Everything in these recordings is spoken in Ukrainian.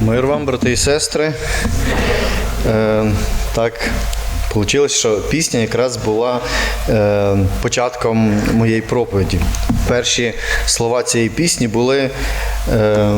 Мир вам, брати і сестри. Е, так вийшло, що пісня якраз була е, початком моєї проповіді. Перші слова цієї пісні були, е,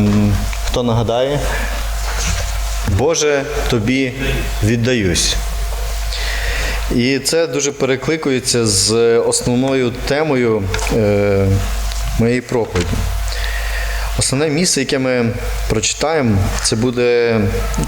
хто нагадає, Боже, тобі віддаюсь. І це дуже перекликується з основною темою е, моєї проповіді. Основне місце, яке ми прочитаємо, це буде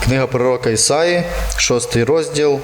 книга пророка Ісаї, 6 розділ,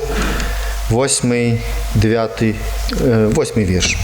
8, 9, 8 вірш.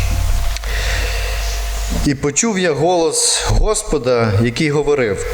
І почув я голос Господа, який говорив,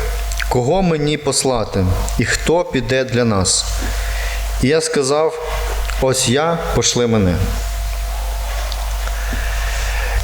кого мені послати, і хто піде для нас. І я сказав: ось я, пошли мене.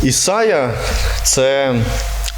Ісая це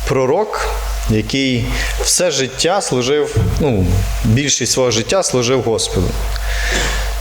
пророк, який все життя служив, ну, більшість свого життя служив Господу.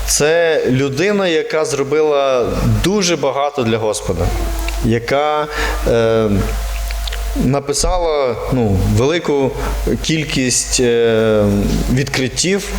Це людина, яка зробила дуже багато для Господа, яка е, написала ну, велику кількість е, відкриттів,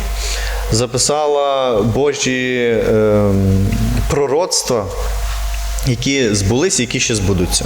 записала Божі е, пророцтва, які збулися, які ще збудуться.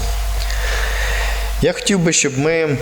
Я хотів би, щоб ми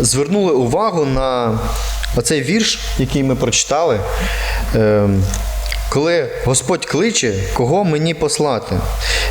звернули увагу на оцей вірш, який ми прочитали, е, коли Господь кличе, кого мені послати.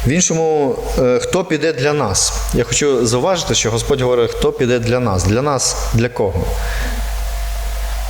В іншому, е, хто піде для нас. Я хочу зауважити, що Господь говорить, хто піде для нас. Для нас для кого?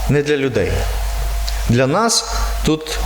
Не для людей. Для нас тут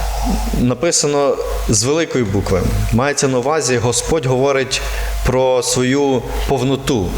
написано з великої букви. Мається на увазі, Господь говорить про свою повноту.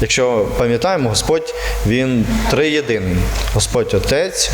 Якщо пам'ятаємо, Господь Він триєдиний. Господь Отець,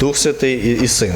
Дух Святий і, і Син.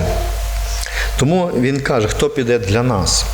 Тому Він каже, хто піде для нас.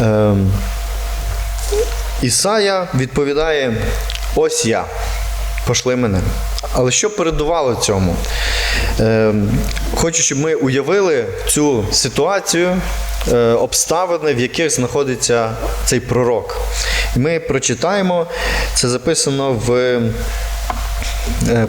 Ем, Ісая відповідає: ось я, пошли мене. Але що передувало цьому? Ем, хочу, щоб ми уявили цю ситуацію, е, обставини, в яких знаходиться цей пророк. Ми прочитаємо, це записано в е,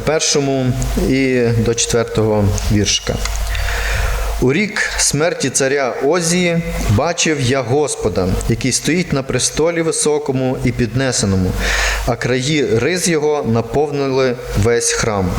першому і до четвертого віршика. У рік смерті царя Озії бачив я Господа, який стоїть на престолі високому і піднесеному, а краї риз його наповнили весь храм.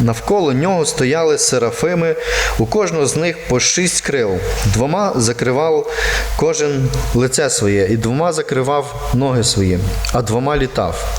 Навколо нього стояли серафими, у кожного з них по шість крил. Двома закривав кожен лице своє, і двома закривав ноги свої, а двома літав.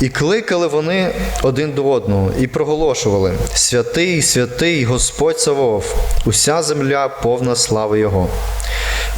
І кликали вони один до одного і проголошували: Святий, святий Господь Савов, уся земля повна слави Його.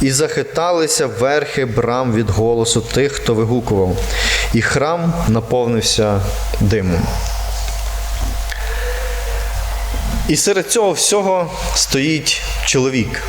І захиталися верхи брам від голосу тих, хто вигукував, і храм наповнився димом. І серед цього всього стоїть чоловік,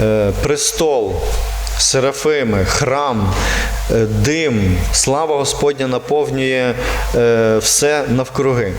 Е, престол, серафими, храм, е, дим, слава Господня наповнює е, все навкруги.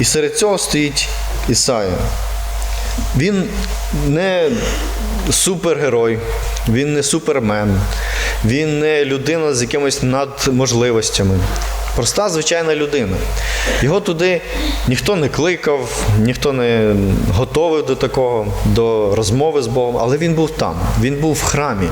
І серед цього стоїть Ісая. Він не супергерой, він не супермен, він не людина з якимись надможливостями. Проста звичайна людина. Його туди ніхто не кликав, ніхто не готовив до такого, до розмови з Богом, але він був там, він був в храмі.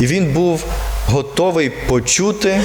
І він був готовий почути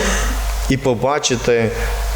і побачити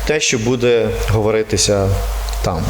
те, що буде говоритися там.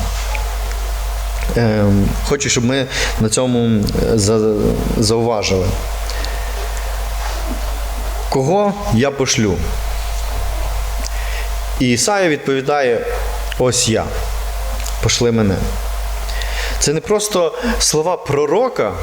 Ем, Хочу, щоб ми на цьому зауважили. Кого я пошлю? І Ісая відповідає: ось я, пошли мене. Це не просто слова пророка,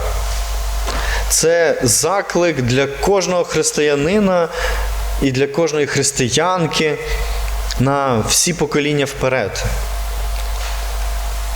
це заклик для кожного християнина і для кожної християнки на всі покоління вперед.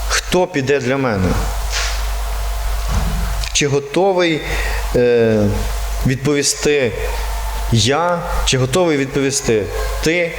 Хто піде для мене? Чи готовий е, відповісти я, чи готовий відповісти ти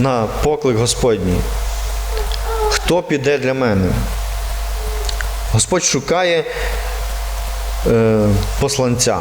на поклик Господній? Хто піде для мене? Господь шукає е, посланця,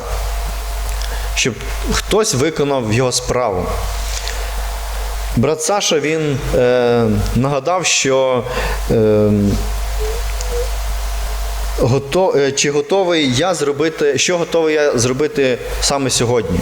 щоб хтось виконав його справу. брат Саша він е, нагадав, що е, гото, е, чи готовий я зробити, що готовий я зробити саме сьогодні.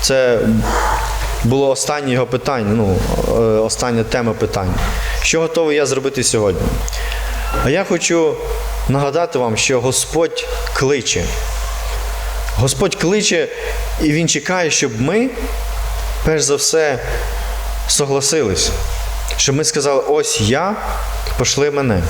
Це було останнє його питання, ну, е, остання тема питання. Що готовий я зробити сьогодні? А я хочу нагадати вам, що Господь кличе. Господь кличе, і Він чекає, щоб ми, перш за все, согласились. Щоб ми сказали, ось я, пошли мене.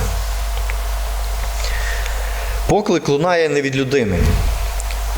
Поклик лунає не від людини,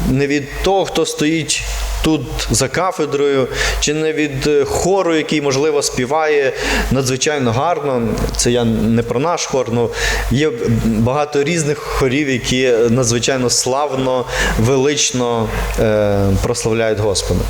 не від того, хто стоїть тут за кафедрою, чи не від е, хору, який, можливо, співає надзвичайно гарно. Це я не про наш хор, але є багато різних хорів, які надзвичайно славно, велично е, прославляють Господа.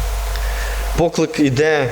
Поклик іде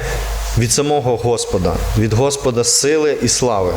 від самого Господа, від Господа сили і слави.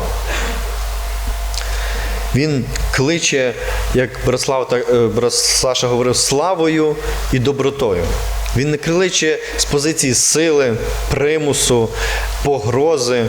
Він кличе, як Браслав, так, е, Саша говорив, славою і добротою. Він не кличе з позиції сили, примусу, погрози.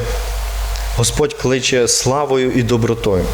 Господь кличе славою і добротою.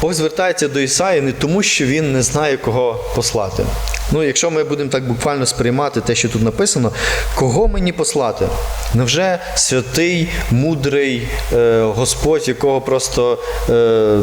Бог звертається до Ісаї не тому, що він не знає, кого послати. Ну, якщо ми будемо так буквально сприймати те, що тут написано, кого мені послати? Невже святий, мудрий е, Господь, якого просто е,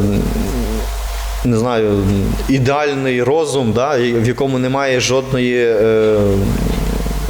не знаю, ідеальний розум, да, в якому немає жодної, е,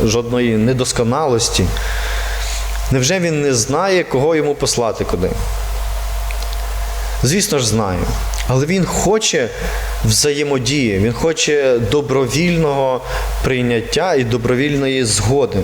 жодної недосконалості? Невже він не знає, кого йому послати куди? Звісно ж, знає. Але він хоче взаємодії, він хоче добровільного прийняття і добровільної згоди.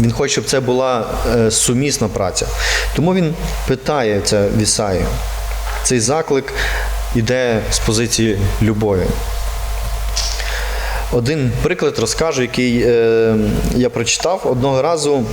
Він хоче, щоб це була е, сумісна праця. Тому він питає це в Ісаї. Цей заклик іде з позиції любові. Один приклад розкажу, який е, я прочитав. Одного разу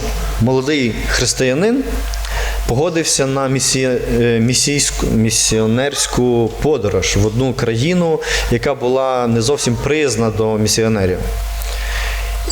молодий християнин погодився на е, місіонерську подорож в одну країну, яка була не зовсім приязна до місіонерів.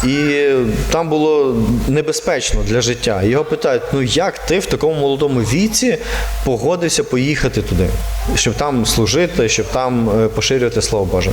І там було небезпечно для життя. Його питають: ну як ти в такому молодому віці погодився поїхати туди, щоб там служити, щоб там е, поширювати Слово Боже.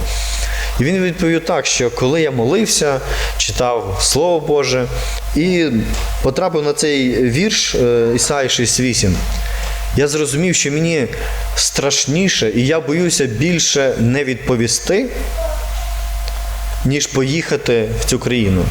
І він відповів так, що коли я молився, читав Слово Боже і потрапив на цей вірш е, Ісаї 6.8, я зрозумів, що мені страшніше, і я боюся більше не відповісти, ніж поїхати в цю країну.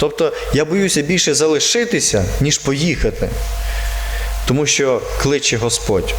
Тобто я боюся більше залишитися, ніж поїхати, тому що кличе Господь.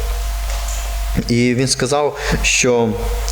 І він сказав, що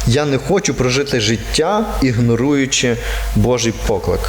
я не хочу прожити життя, ігноруючи Божий поклик.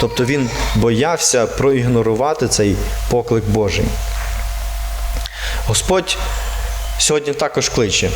Тобто він боявся проігнорувати цей поклик Божий. Господь сьогодні також кличе.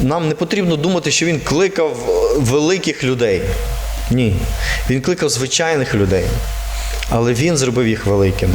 Нам не потрібно думати, що він кликав великих людей. Ні. Він кликав звичайних людей, але він зробив їх великими.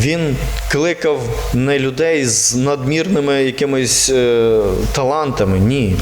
Він кликав не людей з надмірними якимись е, талантами. Ні.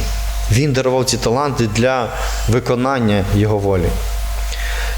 Він дарував ці таланти для виконання Його волі.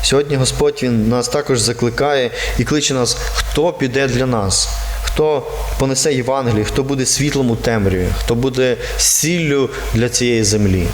Сьогодні Господь Він нас також закликає і кличе нас, хто піде для нас, хто понесе Євангеліє, хто буде світлом у темряві, хто буде сіллю для цієї землі.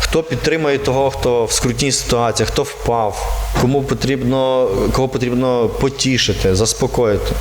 Хто підтримує того, хто в скрутній ситуації, хто впав, кому потрібно, кого потрібно потішити, заспокоїти.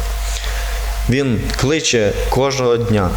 Він кличе кожного дня.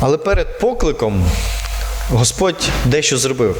Але перед покликом Господь дещо зробив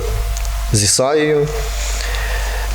з Ісаєю.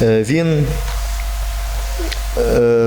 Е, Він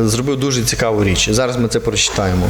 зробив дуже цікаву річ. Зараз ми це прочитаємо.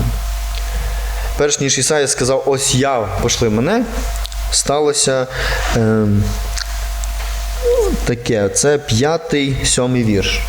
Перш ніж Ісая сказав, ось я пошли мене, сталося е, таке, це п'ятий, сьомий вірш.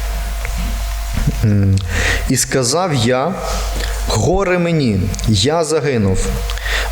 І сказав я, горе мені, я загинув,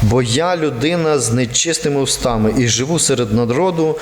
бо я людина з нечистими устами і живу серед народу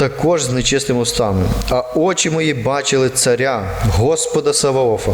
також з нечистими устами. А очі мої бачили царя, Господа Саваофа.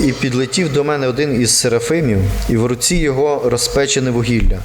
І підлетів до мене один із серафимів, і в руці його розпечене вугілля,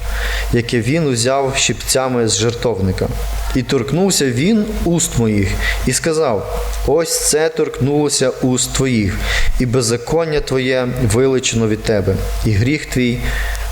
яке він узяв щипцями з жертовника. І торкнувся він уст моїх, і сказав: Ось це торкнулося уст твоїх, і беззаконня твоє вилучено від тебе, і гріх твій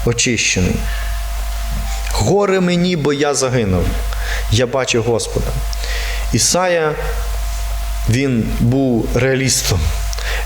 очищений. Горе мені, бо я загинув. Я бачив Господа. Ісая, він був реалістом.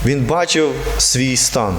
Він бачив свій стан.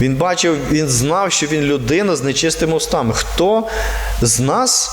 Він бачив, він знав, що він людина з нечистими устами. Хто з нас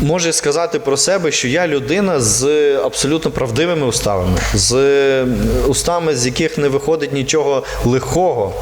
може сказати про себе, що я людина з абсолютно правдивими уставами, з е, устами, з яких не виходить нічого лихого,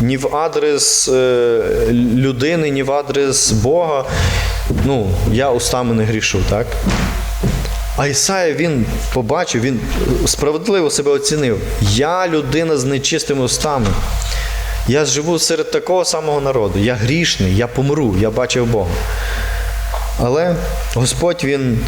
ні в адрес е, людини, ні в адрес Бога. Ну, я устами не грішу, так? А Ісая він побачив, він справедливо себе оцінив. Я людина з нечистими устами. Я живу серед такого самого народу. Я грішний, я помру, я бачив Бога. Але Господь Він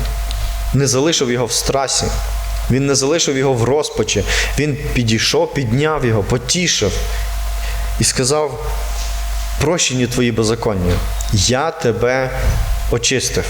не залишив його в страсі, Він не залишив його в розпачі. Він підійшов, підняв його, потішив і сказав: прощені твої беззаконня, я тебе очистив.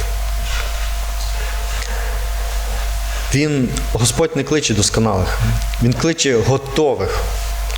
Він, Господь не кличе досконалих, Він кличе готових,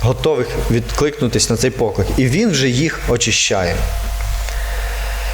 готових відкликнутись на цей поклик. І Він вже їх очищає.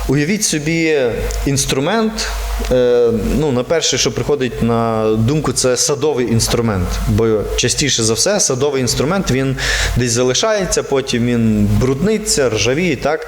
Уявіть собі інструмент. Е, Ну, на перше, що приходить на думку, це садовий інструмент. Бо частіше за все, садовий інструмент він десь залишається, потім він брудниться, ржавіє, так?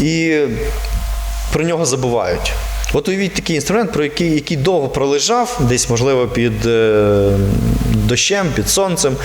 І про нього забувають. От уявіть такий інструмент, про який, який довго пролежав, десь, можливо, під е, дощем, під сонцем.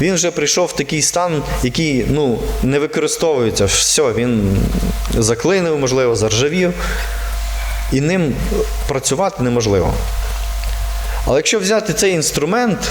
Він вже прийшов в такий стан, який ну, не використовується. Все, він заклинив, можливо, заржавів. І ним працювати неможливо. Але якщо взяти цей інструмент,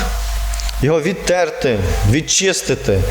його відтерти, відчистити,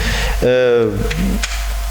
е,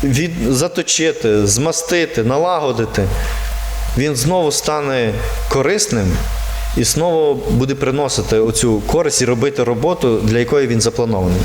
від, заточити, змастити, налагодити, він знову стане корисним і знову буде приносити оцю користь і робити роботу, для якої він запланований.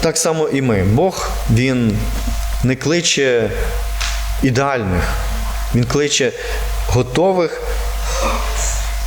Так само і ми. Бог він не кличе ідеальних, він кличе готових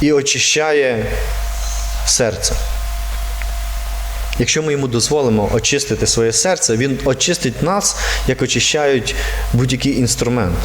і очищає серце. Якщо ми йому дозволимо очистити своє серце, він очистить нас, як очищають будь-який інструмент,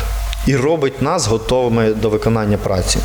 і робить нас готовими до виконання праці.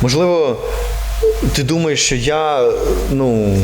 Можливо, ти думаєш, що я, ну,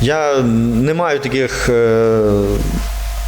я не маю таких, е,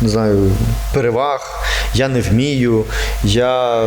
не знаю, переваг, я не вмію, я,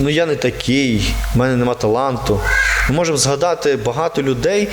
ну, я не такий, в мене нема таланту. Ми можемо згадати багато людей,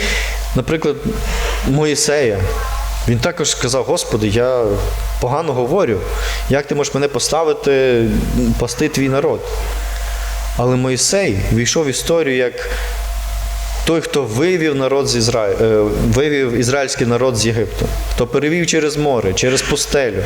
наприклад, Моїсея. Він також сказав: Господи, я погано говорю. Як ти можеш мене поставити пасти твій народ? Але Моїсей війшов в історію як той, хто вивів народ з Ізра... е, вивів ізраїльський народ з Єгипту, хто перевів через море, через пустелю,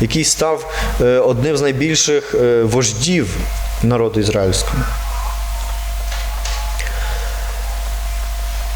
який став е, одним з найбільших е, вождів народу ізраїльського.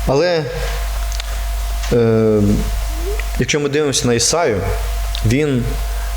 Але якщо ми дивимося на Ісаю, він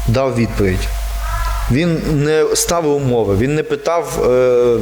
дав відповідь. Він не ставив умови, він не питав, е,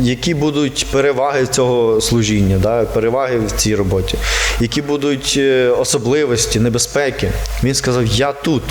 які будуть переваги цього служіння, переваги в цій роботі, які будуть е, особливості, небезпеки. Він сказав: Я тут,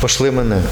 пошли мене.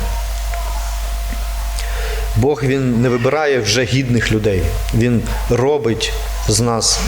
Бог він не вибирає вже гідних людей. Він робить з нас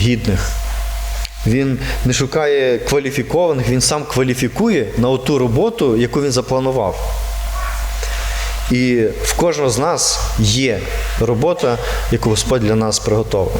гідних. Він не шукає кваліфікованих, він сам кваліфікує на ту роботу, яку він запланував. І в кожного з нас є робота, яку Господь для нас приготовив.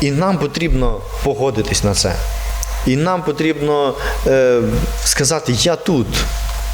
І нам потрібно погодитись на це. І нам потрібно е, сказати: Я тут,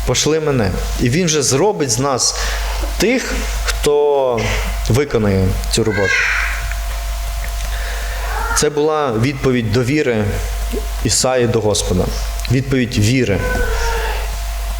пошли мене. І він вже зробить з нас тих, хто виконає цю роботу. Це була відповідь довіри Ісаї до Господа. Відповідь віри.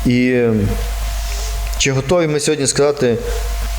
І чи готові ми сьогодні сказати,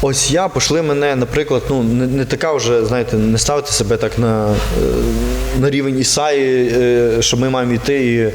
Ось я пошли мене, наприклад, ну не, не така вже, знаєте, не ставити себе так на, е, на рівень Ісаї, е, що ми маємо йти і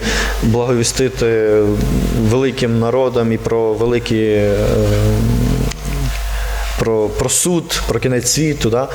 благовістити великим народам і про великі. е, Про, про суд, про кінець світу. Да?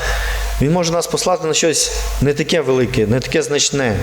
Він може нас послати на щось не таке велике, не таке значне.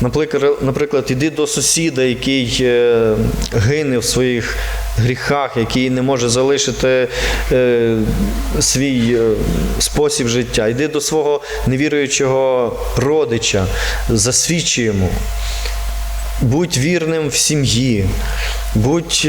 Наприклад, іди до сусіда, який е, гине в своїх гріхах, який не може залишити е, свій е, спосіб життя. Йди до свого невіруючого родича, засвідчуй йому. Будь вірним в сім'ї, будь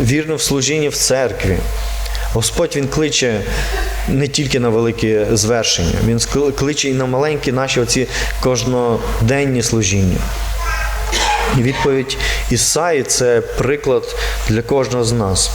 вірним в служінні в церкві. Господь Він кличе не тільки на великі звершення, Він кличе і на маленькі наші оці кожноденні служіння. І відповідь Ісаї це приклад для кожного з нас.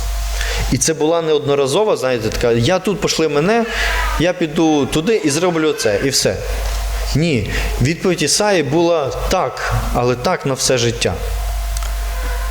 І це була неодноразова, знаєте, така, я тут пошли мене, я піду туди і зроблю це, і все. Ні, відповідь Ісаї була так, але так на все життя.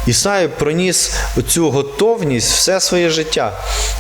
Ісай проніс цю готовність все своє життя.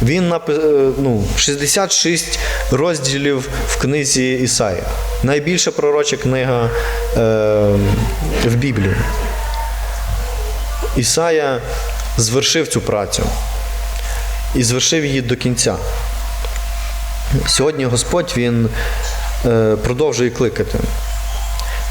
Він е, ну, 66 розділів в книзі Ісаї. Найбільша пророча книга е, в Біблії. Ісая звершив цю працю і звершив її до кінця. Сьогодні Господь Він е, продовжує кликати.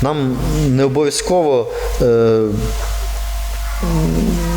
Нам не обов'язково е,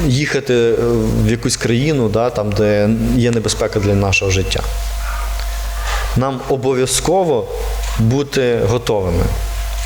їхати е, в якусь країну, да, там, де є небезпека для нашого життя. Нам обов'язково бути готовими.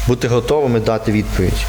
Бути готовими дати відповідь.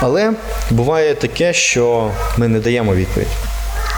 Але буває таке, що ми не даємо відповідь.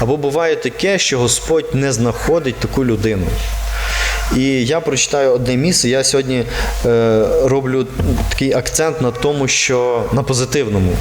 Або буває таке, що Господь не знаходить таку людину. І я прочитаю одне місце. Я сьогодні е, роблю такий акцент на тому, що на позитивному,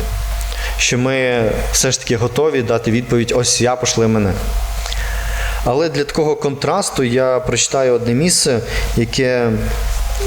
що ми все ж таки готові дати відповідь: ось я пошли мене. Але для такого контрасту я прочитаю одне місце, яке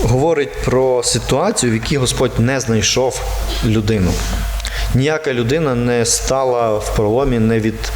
говорить про ситуацію, в якій Господь не знайшов людину. Ніяка людина не стала в проломі, не від,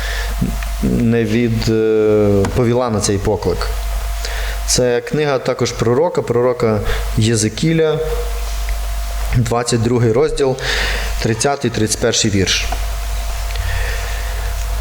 не від е, на цей поклик. Це книга також пророка, пророка Єзекіля, 22 розділ, 30-31 вірш.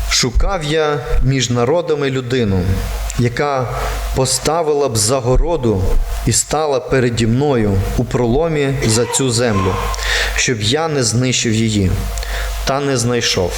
Шукав я між народами людину, яка поставила б загороду і стала переді мною у проломі за цю землю, щоб я не знищив її, та не знайшов.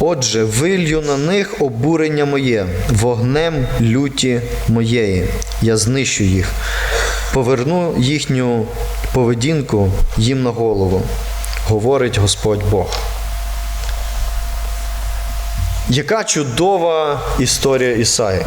Отже, вилью на них обурення моє, вогнем люті моєї. Я знищу їх, поверну їхню поведінку їм на голову, говорить Господь Бог. Яка чудова історія Ісаї?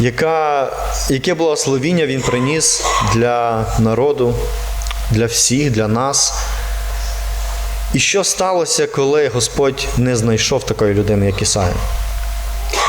Яка, яке благословіння він приніс для народу, для всіх, для нас? І що сталося, коли Господь не знайшов такої людини, як Ісая?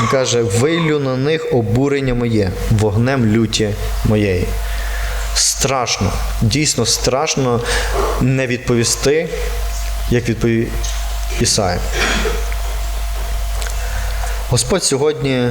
Він каже: вилю на них обурення моє, вогнем люті моєї. Страшно, дійсно страшно не відповісти, як відповів Ісая. Господь сьогодні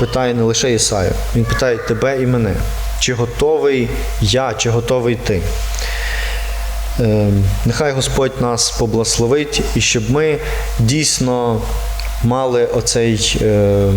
питає не лише Ісаю, Він питає тебе і мене, чи готовий я, чи готовий ти. Е, Нехай Господь нас поблагословить і щоб ми дійсно мали оцей, е,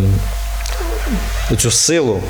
цю силу,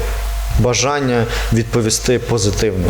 бажання відповісти позитивно,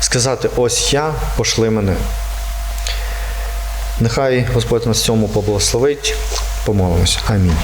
сказати: ось я, пошли мене. Нехай Господь нас цьому поблагословить. Помолимося. Амінь.